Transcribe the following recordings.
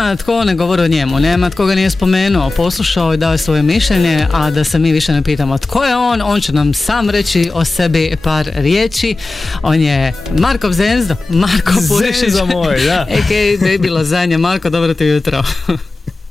nema tko ne govori o njemu, nema tko ga nije spomenuo, poslušao i dao svoje mišljenje, a da se mi više ne pitamo tko je on, on će nam sam reći o sebi par riječi. On je Marko Zenzdo, Marko Purišić. Zenzo moj, da. A.k.a. Baby Lazanja. Marko, dobro ti jutro.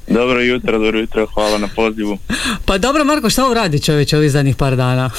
Dobro jutro, dobro jutro, hvala na pozivu. Pa dobro Marko, šta ovo radi čovječe ovih zadnjih par dana?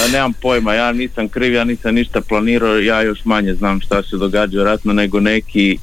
Ja nemam pojma, ja nisam kriv, ja nisam ništa planirao, ja još manje znam šta se događa vjerojatno nego neki...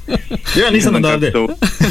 Ja nisam odavde. to-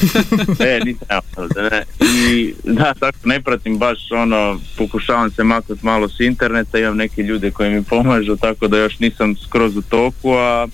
E, nisam odavde, ne. I da, tako ne pratim baš ono, pokušavam se maknuti malo s interneta, imam neke ljude koji mi pomažu, tako da još nisam skroz u toku, a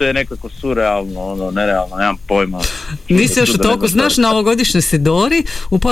sve je nekako surrealno, ono, nerealno, nemam pojma. Nisi još u nego znaš na ovogodišnjoj si Dori,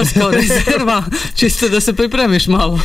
si kao rezerva, čisto da se pripremiš malo.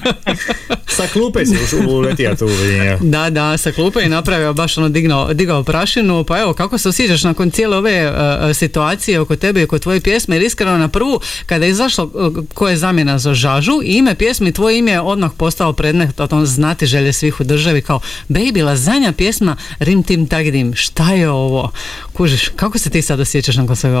Sa klupe si uš- uletija tu. ja. Da, da, sa klupe i napravio baš ono dignuo, digao prašinu, pa evo kako se osjećaš nakon cijele ove e, situacije oko tebe i oko tvoje pjesme, jer iskreno na prvu kada je izašlo e, ko je zamjena za žažu i ime pjesme i tvoje ime je odmah postao predmet od on znati želje svih u državi kao Baby Lazanja pjesma Rim Tim Tagdim, šta je ovo? Kužiš, kako se ti sad osjećaš nakon svega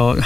ovoga?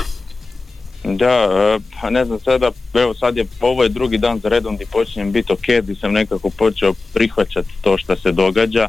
Da, e, pa ne znam sada, evo sad je, ovo je drugi dan za redom gdje počinjem biti ok, gdje sam nekako počeo prihvaćati to što se događa.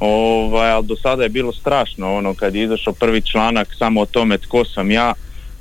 Ovaj, ali do sada je bilo strašno, ono, kad je izašao prvi članak samo o tome tko sam ja,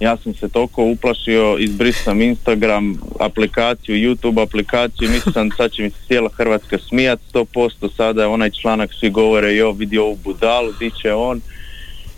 ja sam se toliko uplašio, izbrisao sam Instagram, aplikaciju, YouTube aplikaciju, mislio sam sad će mi se cijela Hrvatska smijat 100%, sada je onaj članak svi govore jo vidi ovu budalu, di će on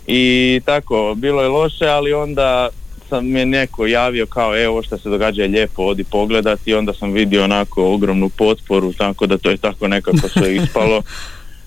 i tako, bilo je loše, ali onda sam mi je neko javio kao evo što se događa je lijepo, odi pogledati i onda sam vidio onako ogromnu potporu, tako da to je tako nekako sve ispalo.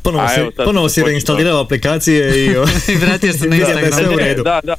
Ponovo A evo ponovo si reinstalirao aplikacije i... I vratio se na da Instagram. sve u Ne, redu. Da, da.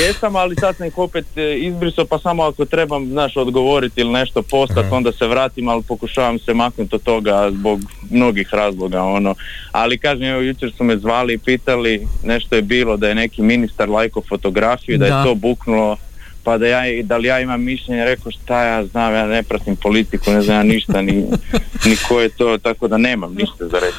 Jesam, ali sad sam ih opet e, izbrisao, pa samo ako trebam, znaš, odgovoriti ili nešto postat, Aha. onda se vratim, ali pokušavam se maknuti od toga zbog mnogih razloga, ono. Ali kažem, evo, jučer su me zvali i pitali, nešto je bilo da je neki ministar lajko fotografiju, da, Da. je to buknulo, pa da ja, da li ja imam mišljenje, rekao šta ja znam, ja ne pratim politiku, ne znam ja ništa, ni, ni ko je to, tako da nemam ništa za reći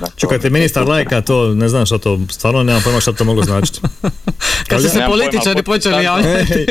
na to. Čekajte, ministar lajka, to ne znam šta to, stvarno nemam pojma šta to moglo značiti. Kad su se političari počeli javljati.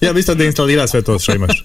Ja bi isto deinstalirao sve to što imaš.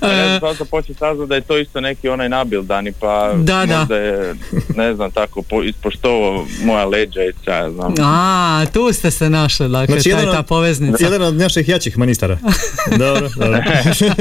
Pa sad sam počeo saznat da je to isto neki onaj nabildani, pa Da, da. možda je, ne znam, tako po, ispoštovao moja leđa i ja znam. A, tu ste se našli, dakle, Znači, ta je jedan ta poveznica. Jedan od naših jačih ministara. Dobro, dobro.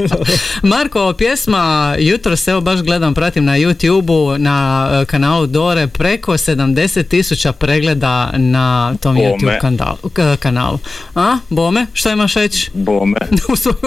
Marko, pjesma jutros evo baš gledam, pratim na YouTube-u, na e, kanalu Dore, preko 70 tisuća pregleda na tom Bome. YouTube kanalu. k- kanalu. A, Bome, što imaš reći? Bome,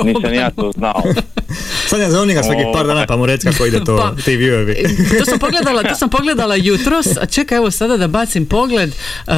nisam ja to znao. Sanja zove njega svakih par dana pa mu reci kako ide to, Pa- ti viewevi. to sam pogledala, to sam pogledala jutros, a čekaj evo sada da bacim pogled, uh, uh,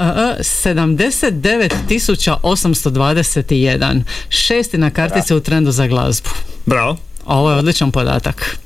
uh, uh, 79.821, šesti na kartici u trendu za glazbu. Bravo. Ovo je odličan podatak.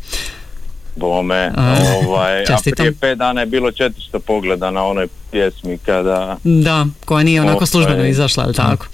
Bome, A, ovaj, a prije pet dana je bilo 400 pogleda na onoj pjesmi kada, Da, koja nije onako službeno izašla, ali tako?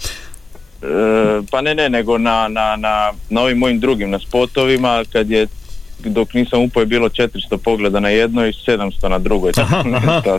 Pa ne, ne, nego na, na, na, na ovim mojim drugim, na spotovima, kad je dok nisam upao je bilo 400 pogleda na jednoj i 700 na drugoj. Aha, aha.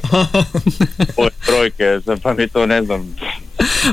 Ove brojke, pa mi to ne znam,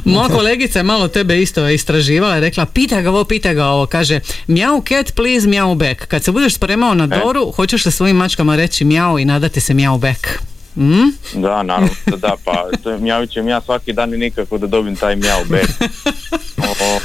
Moja kolegica je malo tebe isto istraživala i rekla pita ga ovo, pita ga ovo, kaže mjau cat please mjau back. Kad se budeš spremao na E. Doru, hoćeš li svojim mačkama reći mjau i nadati se mjau back? Mm? Da, naravno, da, pa to je mjavićem ja svaki dan i nikako da dobim taj back.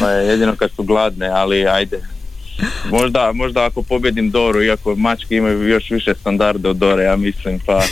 Ovaj, jedino kad su gladne, ali ajde. Možda, možda ako pobjedim Doru, iako mačke imaju još više standarde od Dore, ja mislim, pa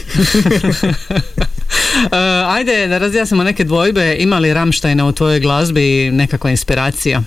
E, ajde da razjasnimo neke dvojbe, ima li Ramštajna u tvojoj glazbi nekakva inspiracija?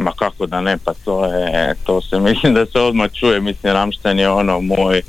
ma kako da ne, pa to je, to se mislim da se odmah čuje, mislim Rammstein je ono moj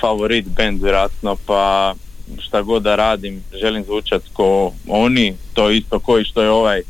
favorit band vjerojatno, pa šta god da radim, želim zvučat ko oni, to isto koji što je ovaj,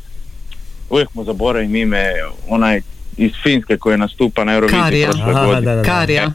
uvijek mu zaboravim ime, onaj iz Finske koji nastupa na Euroviziji Karija. prošle Aha, godine. da, da, da. Karija.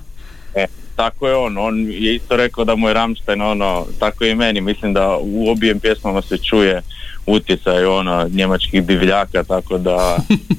E, tako je on, on je isto rekao da mu je Rammstein ono, tako i meni, mislim da u obijem pjesmama se čuje utjecaj ono njemačkih divljaka, tako da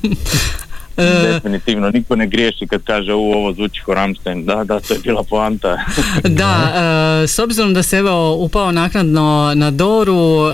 Definitivno, niko ne griješi kad kaže u ovo zvuči ko Rammstein. Da, da, to je bila poanta. Da, e, s obzirom da se evo upao naknadno na Doru,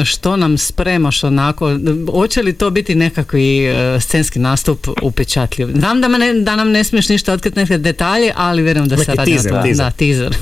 e, što nam spremaš onako, hoće li to biti nekakvi e, scenski nastup upečatljiv? Znam da, ne- da nam ne smiješ ništa otkriti neke detalje, ali vjerujem da se radi teaser, o teaser. Da, teaser.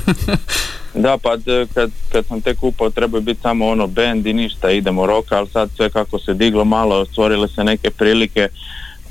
Da, pa kad, kad sam tek upao trebao je biti samo ono band i ništa, idemo roka, ali sad sve kako se diglo malo, stvorile se neke prilike,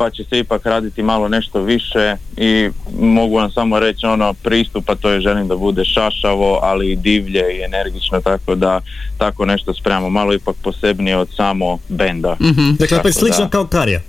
pa će se ipak raditi malo nešto više i mogu vam samo reći ono pristupa, to je želim da bude šašavo, ali i divlje i energično, tako da tako nešto spremamo, malo ipak posebnije od samo benda. Mhm. Dakle, opet slično da. kao Karija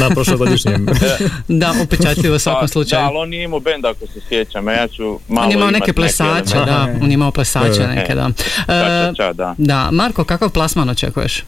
na prošlogodišnjem. Da, upečatljivo u svakom Pa, slučaju. Da, ali on nije imao benda ako se sjećam, a ja ću malo On je imao neke plesače, da, on je imao plesače E, neke, da. Ča, E, ča, ča, da. da, Marko, kakav plasman očekuješ?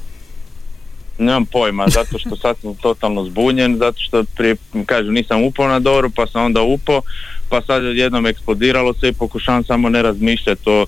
Nemam pojma, zato što sad sam totalno zbunjen, zato što prije, kažem, nisam upao na Doru, pa sam onda upao, pa sad jednom eksplodiralo se i pokušavam samo ne razmišljati o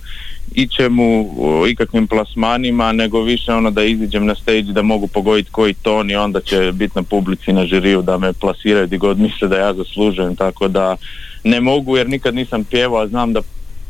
ičemu, o ikakvim plasmanima, nego više ono da iziđem na stage, da mogu pogoditi koji ton i onda će biti na publici, na žiriju, da me plasiraju di god misle da ja zaslužujem, tako da ne mogu jer nikad nisam pjevao, a znam da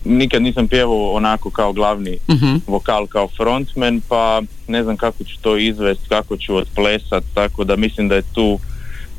nikad nisam pjevao onako kao glavni Mhm. vokal kao frontman, pa ne znam kako ću to izvesti, kako ću odplesat, tako da mislim da je tu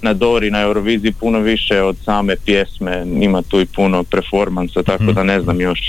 na Dori, na Euroviziji puno više od same pjesme, ima tu i puno performansa, tako da ne znam još.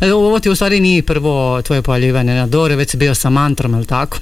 E, Ovo ti u stvari nije prvo tvoje pojavljivanje na Dore, već si bio sa mantrom, je li tako?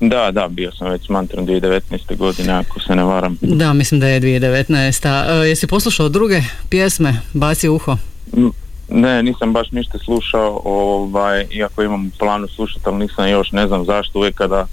Da, da, bio sam već s Mantrom 2019. godine, ako se ne varam. Da, mislim da je 2019. E, jesi poslušao druge pjesme? Baci uho. M, Ne, nisam baš ništa slušao, ovaj, iako imam planu slušati, ali nisam još, ne znam zašto, uvijek kada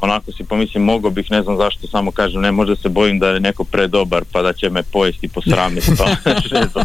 onako si pomislim, mogao bih, ne znam zašto, samo kažem, ne, možda se bojim da je neko predobar, pa da će me pojesti i posramiti, pa ne znam,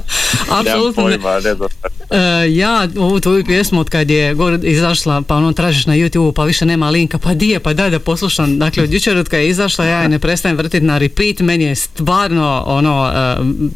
Apsolutno ne. pojma, ne znam. E, ja ovu tvoju pjesmu od kad je gore izašla pa ono tražiš na YouTube pa više nema linka pa di je pa daj da poslušam dakle od jučer od kad je izašla ja je ne prestajem vrtiti na repeat meni je stvarno ono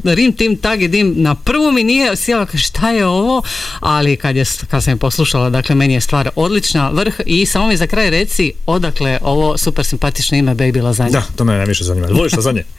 e, rim tim tag i dim na prvu mi nije sjela šta je ovo ali kad, je, kad sam je poslušala dakle meni je stvar odlična vrh i samo mi za kraj reci odakle ovo super simpatično ime Baby Lasagna. Da, to me najviše zanima. Voliš lazanje?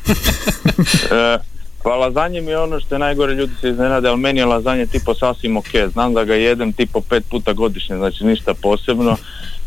E, pa lazanje mi je ono što je najgore, ljudi se iznenade, ali meni je lazanje tipo sasvim ok, znam da ga jedem tipo pet puta godišnje, znači ništa posebno,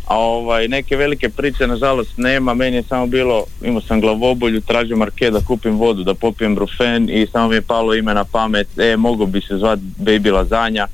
a ovaj, neke velike priče nažalost nema, meni je samo bilo, imao sam glavobolju, tražio marke da kupim vodu, da popijem brufen i samo mi je palo ime na pamet, e, mogo bi se zvat Baby Lazanja,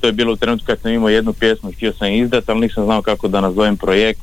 to je bilo u trenutku kad sam imao jednu pjesmu, htio sam izdat, ali nisam znao kako da nazovem projekt,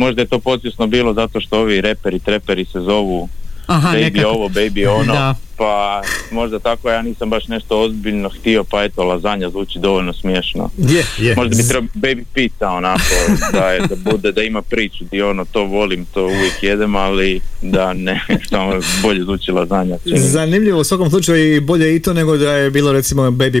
možda je to podsvjesno bilo zato što ovi reperi, treperi se zovu Aha, baby nekako. ovo, baby ono, Da. pa možda tako ja nisam baš nešto ozbiljno htio, pa eto, lazanja zvuči dovoljno smiješno. Je, je. Možda bi trebao baby pizza onako, da, je, da bude, da ima priču, di ono, to volim, to uvijek jedem, ali da ne, samo bolje zvuči lazanja. Zanimljivo u svakom slučaju i bolje i to nego da je bilo recimo Baby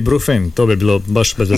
Brufen, to bi bilo baš bez.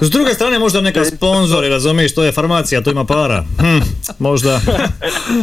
S druge strane možda neka sponzori, razumiješ, to je farmacija, to ima para. Hm, možda.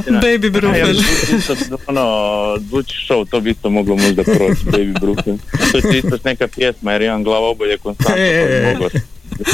Baby ja isto, ono, zvuči show, to bi isto moglo možda proći, baby Brooklyn. To će isto neka pjesma, jer imam glavobolje konstantno, E,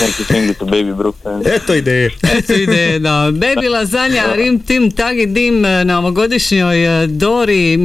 neki singli to baby Brooklyn. Eto ideje. Eto ide, da. Baby Lazanja, Rim Tim Tagi Dim e, na ovogodišnjoj e, Dori.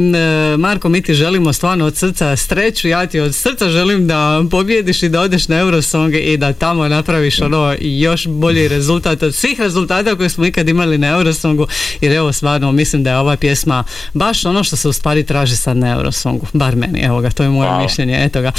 Marko, mi ti želimo stvarno od srca sreću. Ja ti od srca želim da pobjediš i da odeš na Eurosong i da tamo napraviš ono još bolji rezultat od svih rezultata koje smo ikad imali na Eurosongu. Jer evo stvarno mislim da je ova pjesma baš ono što se u stvari traži sad na Eurosongu. Bar meni, evo ga, to je moje Hvala. mišljenje. Eto ga.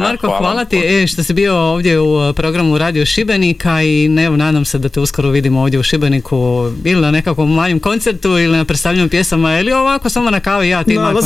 Marko, hvala. hvala ti e, što si bio ovdje u programu Radio Šibenika i ne, nadam se da te uskoro vidimo ovdje u Šibeniku ili na nekakvom manjem koncertu ili na predstavljanju pjesama ili ovako samo na kavi ja ti Na Marko?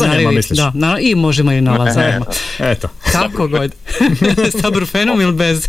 Da, na, i možemo i na lazanjama. Eto. Kako god. Sa brufenom ili bez.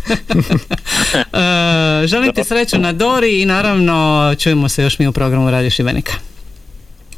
E, želim ti sreću na Dori i naravno čujemo se još mi u programu Radio Šibenika.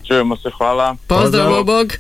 Čujemo se, hvala. Pozdrav, Pozdrav. Bog.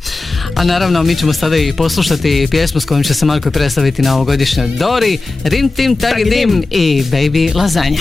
A naravno mi ćemo sada i poslušati pjesmu s kojom će se Marko predstaviti na ovogodišnjoj Dori. Rim Tim Tagi Dim i Baby Lazanja.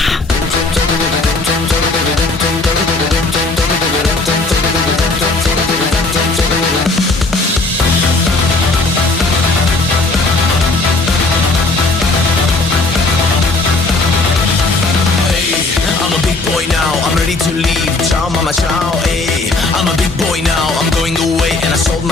I'm a big boy now, I'm ready to leave. Ciao, mama, ciao,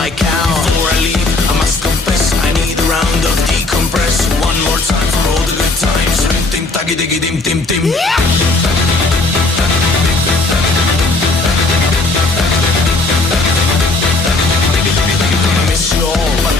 my cow. Before I leave, I must confess, I need a round of decompress. One more time for all the good times. Rim tim taggy diggy dim tim tim. Yeah!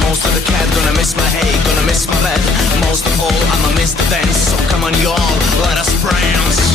most of the cat Gonna miss my hay, gonna miss my bed Most of all, I'ma miss the dance So come on y'all, let us prance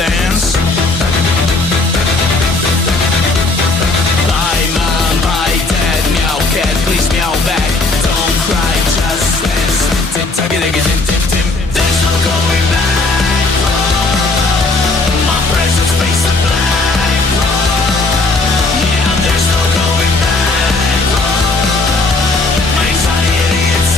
dance.